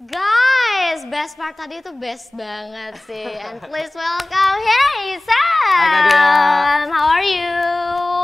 Guys, best part tadi itu best banget sih. And please welcome, hey Sam. How are you?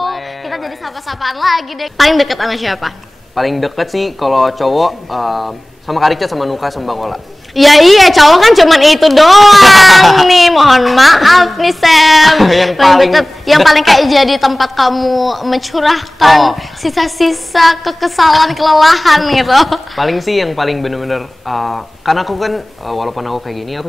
Baik, Kita jadi baik. sapa-sapaan lagi deh. Paling deket sama siapa? Paling deket sih kalau cowok em, sama Karica sama Nuka sama Bang Ola. Ya iya, cowok kan cuman itu doang nih. Mohon maaf nih Sam. Yang paling- deket, yang paling kayak jadi tempat kamu mencurahkan Oh. sisa-sisa kekesalan, kelelahan gitu. Paling sih yang paling bener-bener eh, karena aku kan eh, walaupun aku kayak gini aku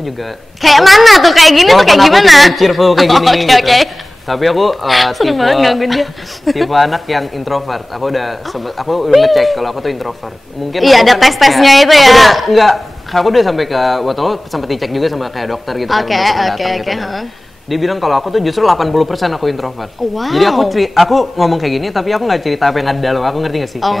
juga Kayak mana tuh? Kayak gini tuh kayak aku gimana? tipe cheerful kayak gini Oke, gitu. oke. Tapi aku Seneng tipe banget dia. tipe anak yang introvert. Aku udah sempet aku udah ngecek kalau aku tuh introvert. Mungkin Iya, aku ada kan tes-tesnya itu aku ya. udah- enggak, aku udah sampai ke waktu itu sempet dicek juga sama kayak dokter gitu kan. Oke, udah pernah oke, datang oke, kan. heeh. Dia bilang kalau aku tuh justru 80% aku introvert. Wow. Jadi aku ceri- aku ngomong kayak gini tapi aku nggak cerita apa yang ada dalam. Aku ngerti gak sih? Oh, Kayak,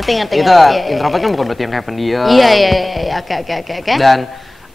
ngerti, ngerti, Itu ngerti. Iya, iya, introvert kan bukan berarti yang kayak pendiam. Iya, iya, iya, iya. Oke, oke, oke, oke. Dan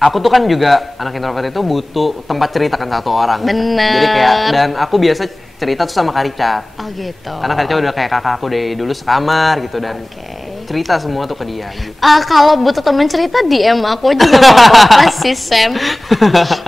aku tuh kan juga anak introvert itu butuh tempat cerita kan satu orang. Bener. Jadi kayak dan aku biasa cerita tuh sama Karica. Oh gitu. Karena Karica udah kayak kakak aku dari dulu sekamar gitu dan Oke. cerita semua tuh ke dia gitu. Eh, kalau butuh temen cerita DM aku juga apa-apa sih Sam.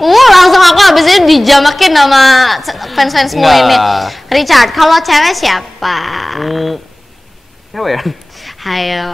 Uh langsung aku habis ini dijamakin sama fans-fans semua Enggak. ini. Richard, kalau cewek siapa? Hmm, siapa ya? Hayo.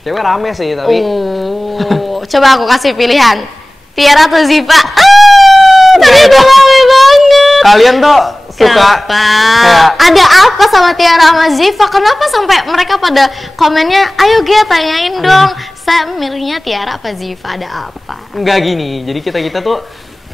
Cewek rame sih tapi Uh, coba aku kasih pilihan. Tiara atau Ziva? Ah, tadi udah rame banget. kalian tuh suka Kenapa? kayak Ada apa sama Tiara sama Ziva? Kenapa sampai mereka pada komennya, ayo Gia tanyain dong, saya milihnya Tiara apa Ziva? Ada apa? nggak gini. Jadi kita kita tuh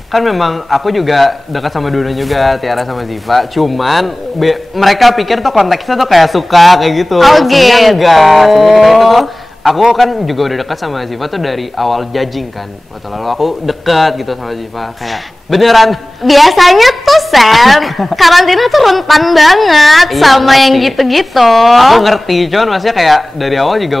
kan memang aku juga dekat sama Duna juga Tiara sama Ziva. Cuman be- mereka pikir tuh konteksnya tuh kayak suka kayak gitu. Oh, Sebenarnya gitu. enggak. Sebenarnya kita itu tuh aku kan juga udah dekat sama Ziva tuh dari awal judging kan. Waktu lalu aku dekat gitu sama Ziva kayak beneran Biasanya tuh Sam, karantina tuh rentan banget Iya, sama yang ngerti. gitu-gitu. aku ngerti cuman maksudnya kayak dari awal juga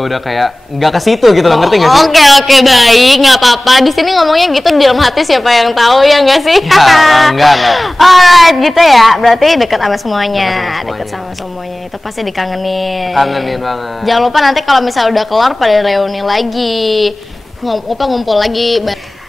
udah kayak nggak ke situ gitu loh ngerti nggak sih? Oke oke baik, nggak apa-apa. Di sini ngomongnya gitu di dalam hati siapa yang tahu ya nggak sih? Ya, enggak, enggak. Alright gitu ya. Berarti dekat sama semuanya, Dekat sama sama semuanya. Itu pasti dikangenin. Kangenin banget. Jangan lupa nanti kalau misalnya udah kelar pada reuni lagi, ngom ngumpul lagi.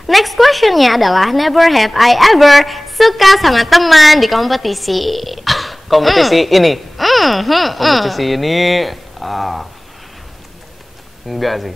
Next questionnya adalah never have I ever suka sama teman di kompetisi. Kompetisi ini, Hmm, hmm, kompetisi ini ah, enggak sih,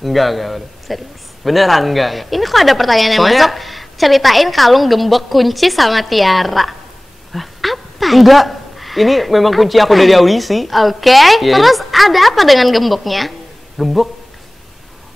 enggak enggak. Serius. beneran enggak. enggak. Ini kok ada pertanyaan yang Soalnya- masuk? Ceritain kalung gembok kunci sama Tiara. Apa? Enggak. Ini memang kunci aku dari audisi. Oke, Iya, terus ada apa dengan gemboknya? Gembok.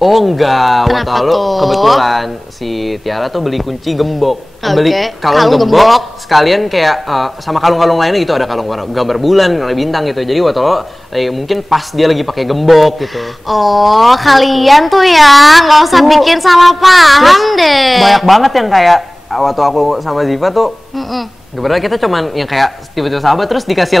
Oh enggak, waktu Kenapa tuh? kebetulan si Tiara tuh beli kunci gembok, Oke, beli kalung, kalung gembok, gembok. sekalian kayak eh, sama kalung-kalung lainnya gitu ada kalung warna- gambar bulan, gambar bintang gitu. Jadi waktu lalu eh, mungkin pas dia lagi pakai gembok gitu. Oh, kalian tuh ya nggak usah Tuh. bikin salah paham deh. Banyak banget yang kayak waktu aku sama Ziva tuh Mm-mm. Sebenarnya kita cuman yang kayak tiba-tiba sahabat terus dikasih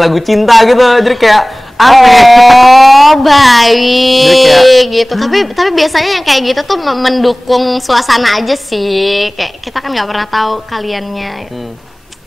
lagu cinta gitu, jadi kayak aneh. Oh, Jadi baik gitu. Tapi tapi biasanya yang kayak gitu tuh mendukung suasana aja sih. Kayak kita kan nggak pernah tahu kaliannya. Hmm,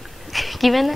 Gimana?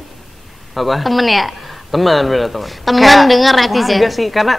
apa? Temen ya? Teman bener teman. Teman denger netizen. keluarga sih karena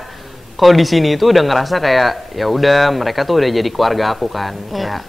kalau di sini itu udah ngerasa kayak ya udah mereka tuh udah jadi keluarga aku kan. Iya. Kayak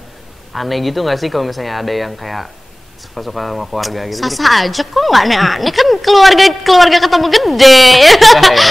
aneh gitu nggak sih kalau misalnya ada yang kayak suka-suka sama keluarga gitu. Jadi Sasa aja kok nggak aneh-aneh kan keluarga keluarga ketemu gede.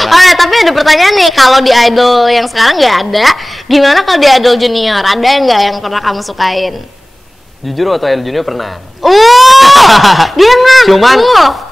Alright, tapi ada pertanyaan nih kalau di idol yang sekarang nggak ada, gimana kalau di idol junior ada yang nggak yang pernah kamu sukain? jujur waktu Idol Junior pernah. Uh, dia ngaku. Cuman-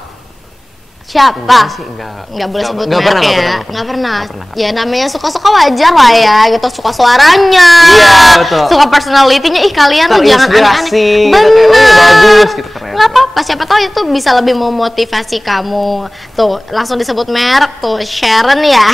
siapa? Enggak sih, enggak. Nggak boleh Enggak- sebut enggak pernah, ya. enggak pernah, Nggak enggak pernah. pernah. Ya namanya suka-suka wajar lah ya, gitu. Suka suaranya. Iya, betul. Suka personality-nya. Ih kalian tuh jangan aneh-aneh. Gitu, Benar. kayak, "Oh, bagus," gitu, keren. Nggak apa-apa. Siapa tahu itu bisa lebih memotivasi kamu. Tuh langsung disebut merek tuh Sharon ya.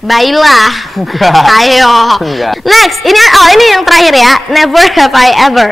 Baiklah. Ayo. Enggak. Next, ini oh ini yang terakhir ya. Never have I ever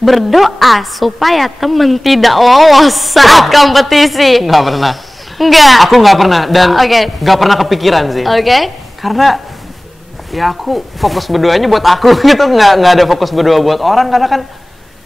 berdoa supaya temen tidak lolos saat kompetisi. Enggak pernah. Enggak. Aku nggak pernah dan nggak pernah kepikiran sih. Oke. Karena ya aku fokus berdoanya buat aku gitu nggak nggak ada fokus berdoa buat orang karena kan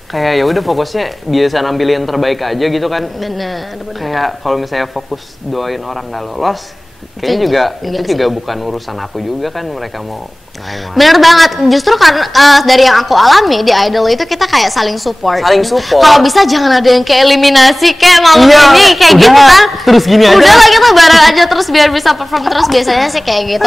kayak ya udah fokusnya biasa nampilin yang terbaik aja gitu kan bener. kayak kalau misalnya fokus doain orang nggak lolos kayaknya Itu juga juga itu sih. juga bukan urusan aku juga kan mereka mau ngapain Bener banget, justru karena eh, dari yang aku alami di idol itu kita kayak saling support. Saling support. Kalau bisa jangan ada yang kayak eliminasi kayak malam Iya, ini kayak udah, gitu kan. terus gini aja. Udah lah kita bareng aja terus biar bisa perform terus biasanya sih kayak gitu.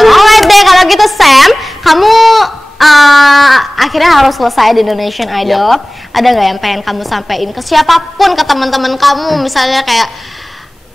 Alright deh kalau gitu Sam, kamu eh, akhirnya harus selesai di Indonesian Idol. Ada nggak yang pengen kamu sampaikan ke siapa pun ke teman-teman kamu misalnya kayak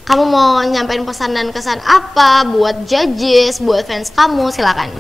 kamu mau nyampein pesan dan kesan apa? Buat judges, buat fans kamu, silakan.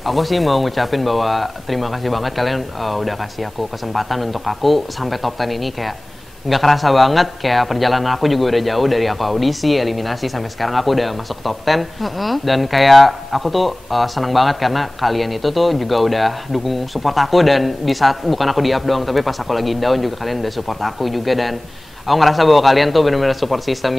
Aku sih mau ngucapin bahwa terima kasih banget kalian uh, udah kasih aku kesempatan untuk aku sampai top 10 ini. Kayak nggak kerasa banget kayak perjalanan aku juga udah jauh dari aku audisi, eliminasi sampai sekarang aku udah masuk top 10 dan kayak aku tuh uh, senang banget karena kalian itu tuh juga udah dukung support aku dan di saat bukan aku di up doang tapi pas aku lagi down juga kalian udah support aku juga. Dan aku ngerasa bahwa kalian tuh bener-bener support system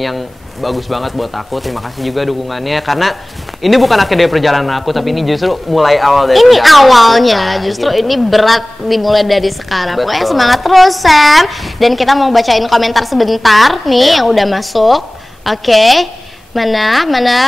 yang bagus banget buat aku. Terima kasih juga dukungannya. Karena ini bukan akhir dari perjalanan aku tapi ini justru mulai awal dari ini perjalanan awalnya. Kita, justru gitu. ini berat dimulai dari sekarang. Pokoknya Betul. semangat terus Sam. Dan kita mau bacain komentar sebentar nih Iya. yang udah masuk. Oke. Mana? Mana?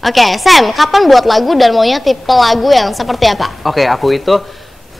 Oke Sam kapan buat lagu dan maunya tipe lagu yang seperti apa? Oke, aku itu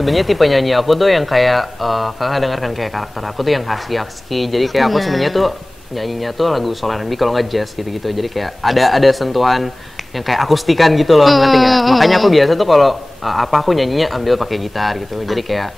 sebenarnya tipe nyanyi aku tuh yang kayak eh kakak dengar kan kayak karakter aku tuh yang husky husky. Jadi kayak aku Nah. sebenarnya tuh nyanyinya tuh lagu soul R&B kalau nggak jazz gitu-gitu. Jadi kayak ada ada sentuhan yang kayak akustikan gitu loh, ngerti nggak? Makanya aku biasa tuh kalau eh, apa aku nyanyinya ambil pakai gitar gitu. Jadi kayak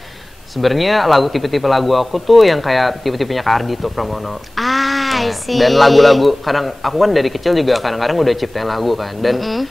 sebenarnya lagu tipe-tipe lagu aku tuh yang kayak tipe-tipenya Kardi tuh Pramono. ah Nah, Dan lagu-lagu kadang aku kan dari kecil juga kadang-kadang udah ciptain lagu kan dan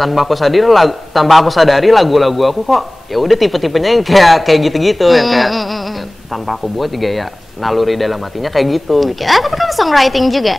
tanpa aku sadari lagu, tanpa aku sadari lagu-lagu aku kok ya udah tipe-tipenya yang kayak kayak gitu-gitu yang kayak ya, tanpa aku buat juga ya naluri dalam hatinya kayak gitu gitu. Ah, tapi kamu songwriting juga?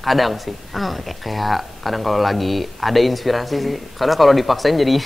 Kadang sih. Oh, oke. Kayak kadang kalau lagi ada inspirasi sih. Karena kalau dipaksain jadi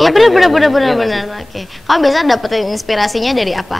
Iya jelek nanti bener lagunya. bener bener Iya nggak bener sih? oke. Kamu biasa dapetin inspirasinya dari apa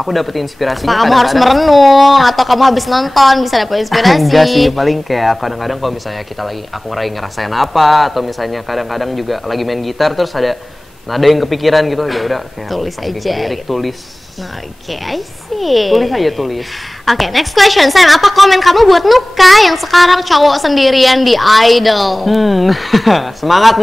aku dapet inspirasinya apa kamu harus merenung atau kamu habis nonton bisa dapet inspirasi Enggak sih, paling kayak kadang-kadang kalau misalnya kita lagi aku lagi ngerasain apa atau misalnya kadang-kadang juga lagi main gitar terus ada nada yang kepikiran gitu ya udah kayak Tulis aja lirik, gitu. tulis. Nah, Oke, I see. Tulis aja tulis. Oke, next question. Sam, apa komen kamu buat Nuka yang sekarang cowok sendirian di Idol? Hmm, semangat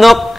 Nuk.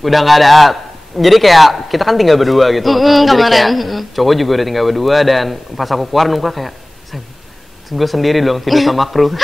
Udah nggak ada. Jadi kayak kita kan tinggal berdua gitu. loh. Mm-mm, Jadi kemarin, kayak cowok juga udah tinggal berdua dan pas aku keluar Nuka kayak Sam, gue sendiri dong tidur sama kru.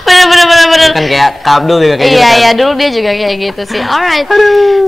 bener bener bener bener. kan kayak Kak Abdul juga kayak Iya gitu kan. iya dulu dia juga kayak gitu sih. Alright,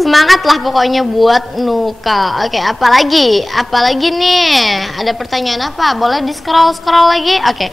semangat lah pokoknya buat Nuka. Oke, apalagi, apalagi nih? Ada pertanyaan apa? Boleh di scroll scroll lagi? Oke,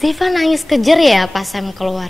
Ziva nangis kejer ya pas Sam keluar.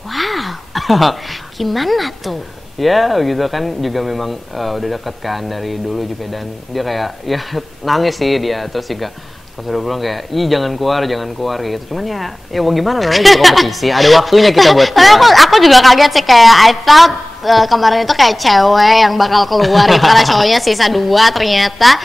Wow, gimana tuh? Ya gitu kan juga memang eh, udah deket kan dari dulu juga dan dia kayak ya nangis sih dia terus juga pas udah pulang kayak ih jangan keluar jangan keluar kayak gitu cuman ya ya mau gimana namanya juga kompetisi ada waktunya kita buat Tapi aku aku juga kaget sih kayak I thought uh, kemarin itu kayak cewek yang bakal keluar gitu karena cowoknya sisa dua ternyata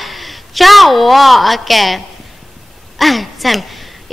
cowok. Oke. Ah, Sam.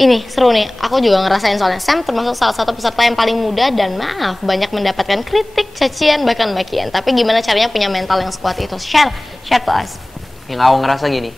Ini seru nih. Aku juga ngerasain soalnya Sam termasuk salah satu peserta yang paling muda dan maaf banyak mendapatkan kritik, cacian bahkan makian. Tapi gimana caranya punya mental yang sekuat itu? Share, share to us. yang aku ngerasa gini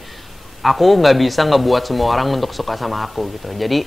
aku nggak bisa ngebuat semua orang untuk suka sama aku gitu jadi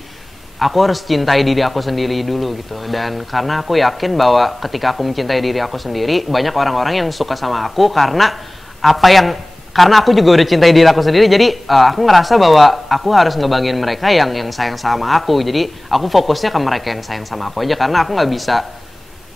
aku harus cintai diri aku sendiri dulu gitu dan karena aku yakin bahwa ketika aku mencintai diri aku sendiri banyak orang-orang yang suka sama aku karena apa yang karena aku juga udah cintai diri aku sendiri jadi eh, aku ngerasa bahwa aku harus ngebangin mereka yang yang sayang sama aku. Jadi aku fokusnya ke mereka yang sayang sama aku aja karena aku nggak bisa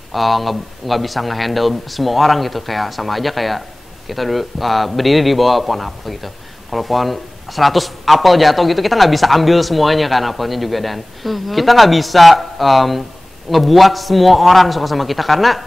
eh, nggak bisa ngehandle semua orang gitu. Kayak sama aja kayak kita dulu eh, berdiri di bawah pohon apel gitu. Kalau pohon 100 apel jatuh gitu kita nggak bisa ambil semuanya kan apelnya juga. Dan kita nggak bisa em, ngebuat semua orang suka sama kita karena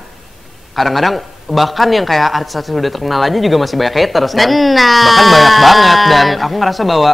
kadang-kadang bahkan yang kayak artis-artis udah terkenal aja juga masih banyak haters kan Benar. bahkan banyak banget dan aku ngerasa bahwa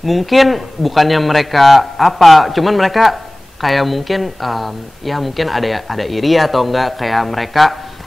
mungkin bukannya mereka apa cuman mereka kayak mungkin em, ya mungkin ada ada iri atau enggak kayak mereka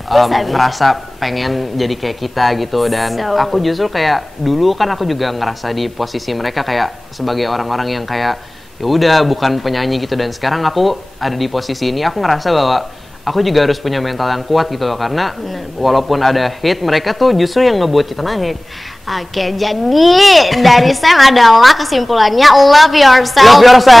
Bisa, bisa. ngerasa pengen jadi kayak kita gitu dan So- aku justru kayak dulu kan aku juga ngerasa di posisi mereka kayak sebagai orang-orang yang kayak ya udah bukan penyanyi gitu dan sekarang aku ada di posisi ini aku ngerasa bahwa aku juga harus punya mental yang kuat gitu loh karena walaupun ada hate mereka tuh justru yang ngebuat kita naik. Oke, jadi dari Sam adalah kesimpulannya love yourself, Love yourself.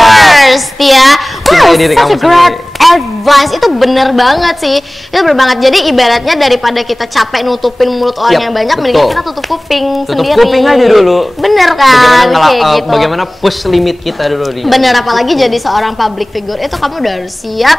first ya. Wow, such a great advice. Itu bener banget sih. Itu bener banget. Jadi ibaratnya daripada kita capek nutupin mulut orang Yap, yang banyak betul. mendingan kita tutup kuping Tutup sendiri. kuping aja dulu. bener bagaimana kan kayak uh, gitu. bagaimana push limit kita dulu di bener apalagi jadi seorang public figure. Itu kamu udah harus siap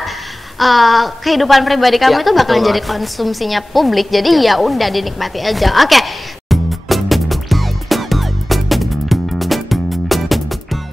uh, kehidupan pribadi kamu Ya, itu bakalan betul jadi konsumsinya publik. Jadi ya udah dinikmati aja. Oke